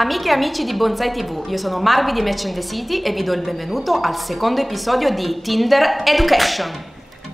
Amiche e amici di Bonsai TV, io sono Marvi di Match and the City e vi do il benvenuto al secondo episodio di Tinder Education.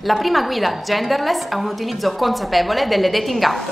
La prima guida genderless a un utilizzo consapevole delle dating app.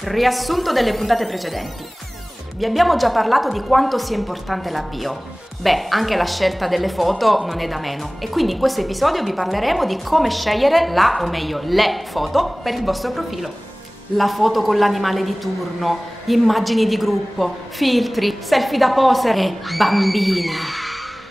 Riassunto delle puntate precedenti. Vi abbiamo già parlato di quanto sia importante la bio. Beh, anche la scelta delle foto non è da meno e quindi in questo episodio vi parleremo di come scegliere la, o meglio, le foto per il vostro profilo la foto con l'animale di turno, immagini di gruppo, filtri, selfie da poser e bambini.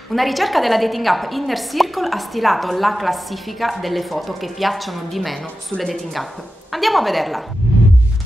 Una ricerca della dating app Inner Circle ha stilato la classifica delle foto che piacciono di meno sulle dating app. Andiamo a vederla.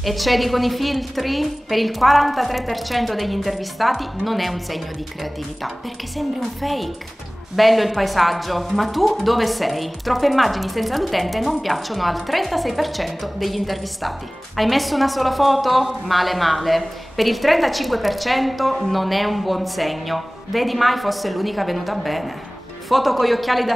E cedi con i filtri? Per il 43% degli intervistati non è un segno di creatività, perché sembri un fake. Bello il paesaggio, ma tu dove sei? Troppe immagini senza l'utente non piacciono al 36% degli intervistati. Hai messo una sola foto? Male male. Per il 35% non è un buon segno. Vedi mai fosse l'unica venuta bene. Foto con gli occhiali da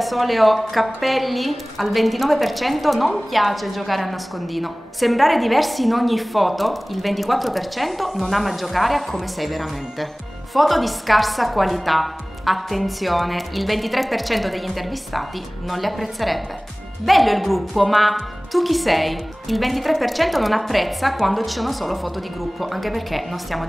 sole o cappelli? Al 29% non piace giocare a nascondino. Sembrare diversi in ogni foto? Il 24% non ama giocare a come sei veramente. Foto di scarsa qualità. Attenzione, il 23% degli intervistati non le apprezzerebbe. Bello il gruppo, ma tu chi sei? Il 23% non apprezza quando ci sono solo foto di gruppo, anche perché non stiamo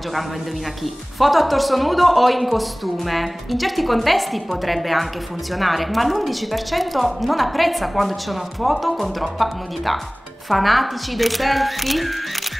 giocando a indovina chi. Foto a torso nudo o in costume? In certi contesti potrebbe anche funzionare, ma l'11% non apprezza quando ci sono foto con troppa nudità. Fanatici dei selfie?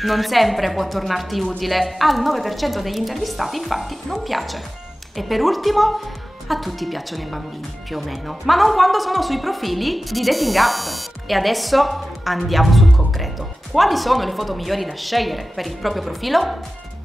Non sempre può tornarti utile. Al 9% degli intervistati infatti non piace. E per ultimo, a tutti piacciono i bambini, più o meno, ma non quando sono sui profili di dating app. E adesso andiamo sul concreto. Quali sono le foto migliori da scegliere per il proprio profilo?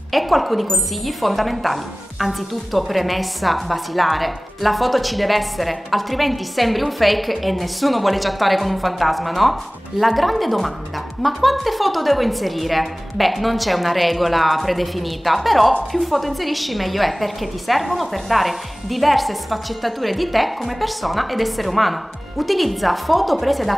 Ecco alcuni consigli fondamentali. Anzitutto premessa basilare. La foto ci deve essere, altrimenti sembri un fake e nessuno vuole chattare con un fantasma, no? La grande domanda, ma quante foto devo inserire? Beh, non c'è una regola predefinita, però più foto inserisci meglio è perché ti servono per dare diverse sfaccettature di te come persona ed essere umano. Utilizza foto prese da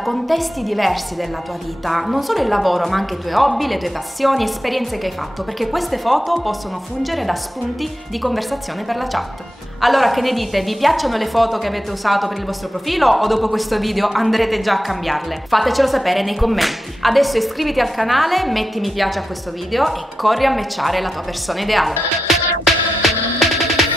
contesti diversi della tua vita, non solo il lavoro, ma anche i tuoi hobby, le tue passioni, esperienze che hai fatto, perché queste foto possono fungere da spunti di conversazione per la chat. Allora che ne dite? Vi piacciono le foto che avete usato per il vostro profilo o dopo questo video andrete già a cambiarle? Fatecelo sapere nei commenti. Adesso iscriviti al canale, metti mi piace a questo video e corri a matchare la tua persona ideale.